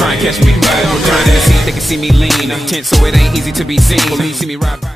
Riding and catch me dirty. Trying to see if they can see me lean. I'm tense so it ain't easy to be seen. Police see me ride by.